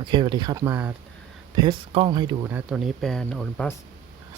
โอเคสวัสดีครับมาเทสกล้องให้ดูนะ ตัวนี้เป็น Olympus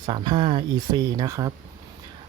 35 EC นะครับ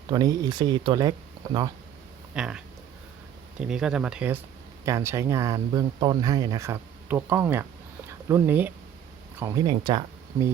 ตัวนี้ EC ตัวเล็กเนาะอะทีนี้ก็จะมาเทสการใช้งานเบื้องต้นให้นะครับ ตัวกล้องเนี่ย รุ่นนี้ของพี่เหน่งจะมี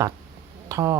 ตัดท่อ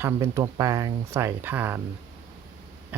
ทำเป็นตัวแปลงใส่ฐาน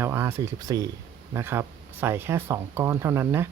LR 44นะครับ ใส่แค่ 2 ก้อนเท่านั้นนะ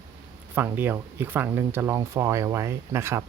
ฝั่งเดียว อีกฝั่งหนึ่งจะลองฟอยล์เอาไว้นะครับ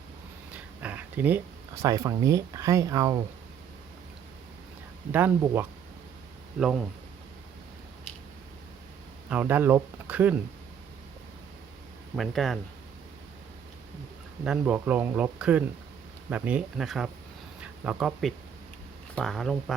อ่าทีนี้ใส่ฝั่งนี้ให้เอา ด้านบวกลง เอาด้านลบขึ้น เหมือนกัน ด้านบวกลงลบขึ้นแบบนี้นะครับ แล้วก็ปิดฝาลงไป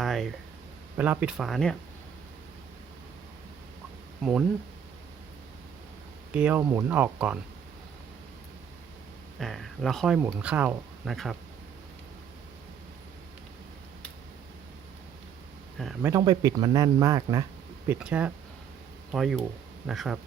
เวลาปิดฝาเนี่ย หมุน เกลียวหมุนออกก่อน อ่าแล้วค่อยหมุนเข้านะครับอ่าไม่ต้องไปปิดมันแน่นมากนะ ปิดแค่พออยู่นะครับ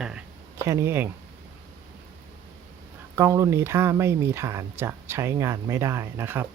อ่าแค่นี้เอง กล้องรุ่นนี้ถ้าไม่มีฐานจะใช้งานไม่ได้นะครับ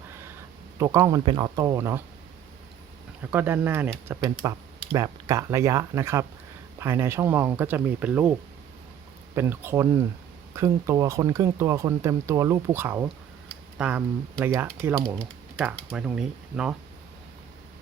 ตัวกล้องมันเป็นออโต้เนาะแล้วก็ด้านหน้าเนี่ยจะเป็นปรับแบบกะระยะนะครับายในช่องมองก็จะมีเป็นรูป เป็นคนครึ่งตัวคนครึ่งตัวคนเต็มตัวรูปภูเขา ตามระยะที่เราหมุนกะไว้ตรงนี้เนาะ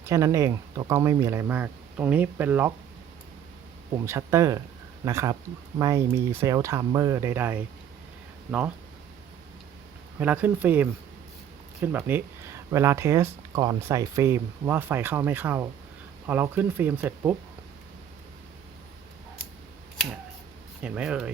แค่นั้นเองตัวกล้องไม่มีอะไรมาก ตรงนี้เป็นล็อกปุ่มชัตเตอร์นะครับ ไม่มีเซลล์ไทม์เมอร์ใดๆเนาะเวลาขึ้นฟิล์ม ขึ้นแบบนี้ เวลาเทสก่อนใส่ฟิล์มว่าไฟเข้าไม่เข้า พอเราขึ้นฟิล์มเสร็จปุ๊บเนี่ย เห็นไหมเอ่ย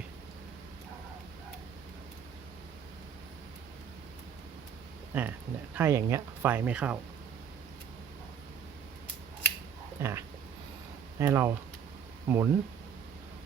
อะเนี่ถ้าอย่างเงี้ยไฟไม่เข้าอะให้เราหมุน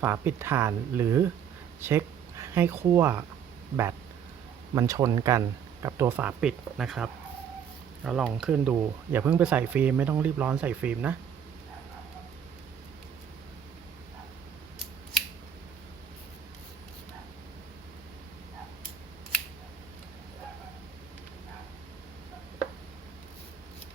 ฝาปิดฐานหรือเช็คให้ขั้วแบตมันชนกันกับตัวฝาปิดนะครับ แล้วลองขึ้นดู อย่าเพิ่งไปใส่ฟิล์ม ไม่ต้องรีบร้อนใส่ฟิล์มนะ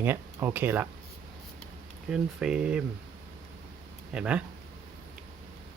อ่าอย่างเงี้ยโอเคละขึ้นเฟิล์มเห็นไหม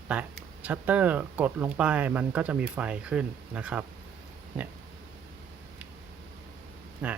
แตะชัตเตอร์กดลงไปมันก็จะมีไฟขึ้นนะครับเนี่ยอ่า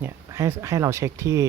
เนี่ยให้ให้เราเช็คที่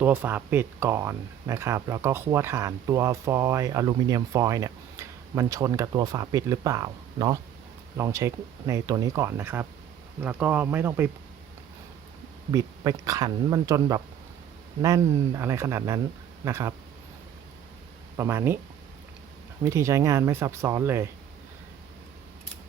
ตัวฝาปิดก่อนนะครับ แล้วก็ขั้วฐานตัวฟอยล์อลูมิเนียมฟอยล์เนี่ยมันชนกับตัวฝาปิดหรือเปล่าเนาะลองเช็คในตัวนี้ก่อนนะครับ แล้วก็ไม่ต้องไป บิดไปขันมันจนแบบแน่นอะไรขนาดนั้นนะครับ ประมาณนี้ วิธีใช้งานไม่ซับซ้อนเลย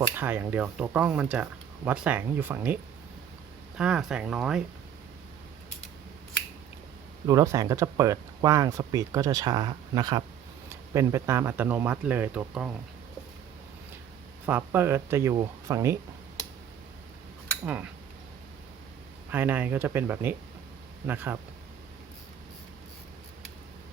กดถ่ายอย่างเดียว ตัวกล้องมันจะวัดแสงอยู่ฝั่งนี้ ถ้าแสงน้อยรูรับแสงก็จะเปิดกว้างสปีดก็จะช้านะครับ เป็นไปตามอัตโนมัติเลยตัวกล้องฝาเปิดจะอยู่ฝั่งนี้ อืม ภายในก็จะเป็นแบบนี้นะครับ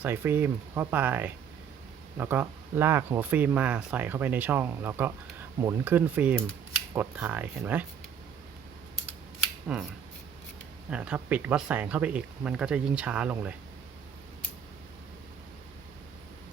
ใส่ฟิล์มเข้าไป แล้วก็ลากหัวฟิล์มมาใส่เข้าไปในช่อง แล้วก็หมุนขึ้นฟิล์มกดถ่ายเห็นไหมอืมอ่าถ้าปิดวัดแสงเข้าไปอีก มันก็จะยิ่งช้าลงเลย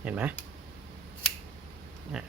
เห็นไหมอ่า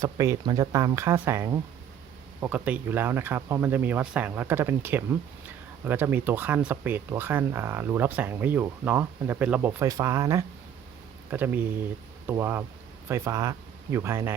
สปีดมันจะตามค่าแสง ปกติอยู่แล้วนะครับ เพราะมันจะมีวัดแสงแล้วก็จะเป็นเข็ม แล้วก็จะมีตัวขั้นสปีดตัวขั้นรูรับแสงไว้อยู่เนาะมันจะเป็นระบบไฟฟ้านะ ก็จะมีตัวไฟฟ้าอยู่ภายใน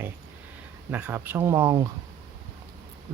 นะครับ ช่องมอง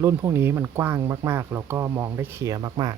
รุ่นพวกนี้มันกว้างมาก ๆ แล้วก็มองได้เคลียร์มาก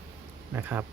ๆ นะครับ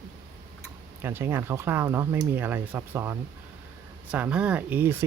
การใช้งานคร่าว ๆ เนาะไม่มีอะไรซับซ้อน 35 EC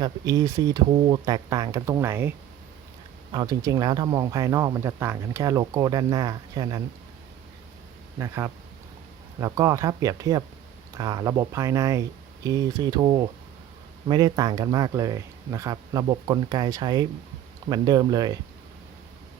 กับ EC2 แตกต่างกันตรงไหน เอาจริง ๆ แล้วถ้ามองภายนอกมันจะต่างกันแค่โลโก้ด้านหน้าแค่นั้นนะครับ แล้วก็ถ้าเปรียบเทียบระบบภายใน EC2 ไม่ได้ต่างกันมากเลยนะครับ ระบบกลไกใช้เหมือนเดิมเลย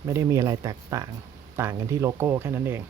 ไม่ได้มีอะไรแตกต่างต่างกันที่โลโก้แค่นั้นเอง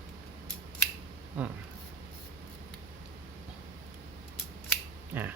อะ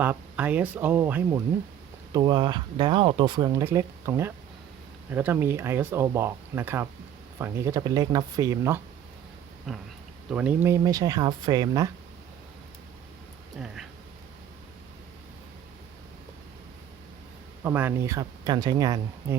ปรับ ISO ให้หมุนตัวดาวตัวเฟืองเล็ก ๆ ตรงเนี้ย แล้วก็จะมี ISO บอกนะครับ ฝั่งนี้ก็จะเป็นเลขนับฟิล์มเนาะตัวนี้ไม่ไม่ใช่ half frame นะประมาณนี้ครับ การใช้งาน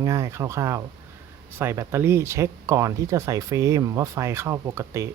ง่าย ๆ คร่าวๆ ใส่แบตเตอรี่เช็คก่อนที่จะใส่ฟิล์มว่าไฟเข้าปกติ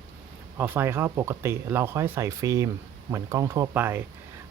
พอไฟเข้าปกติ เราค่อยใส่ฟิล์ม เหมือนกล้องทั่วไป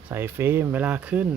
ใส่ฟิล์มเวลาขึ้น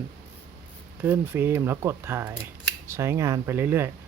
ขึ้นฟิล์มแล้วกดถ่ายใช้งานไปเรื่อยๆ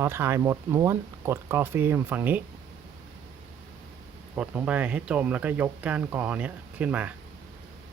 อถ่ายหมดม้วนกดกอฟิล์มฝั่งนี้ กดลงไปให้จมแล้วก็ยกก้านกอเนี้ยขึ้นมา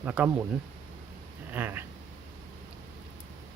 แล้วก็หมุนอ่า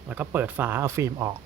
แล้วก็เปิดฝาเอาฟิล์มออก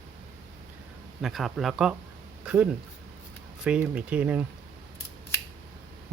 นะครับ แล้วก็ขึ้นฟิล์มอีกทีนึง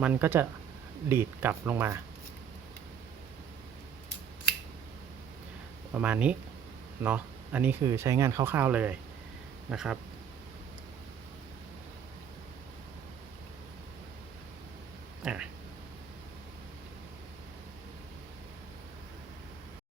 มันก็จะดีดกลับลงมา ประมาณนี้เนาะอันนี้คือใช้งานคร่าวๆเลยนะครับ